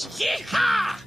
Yeehaw!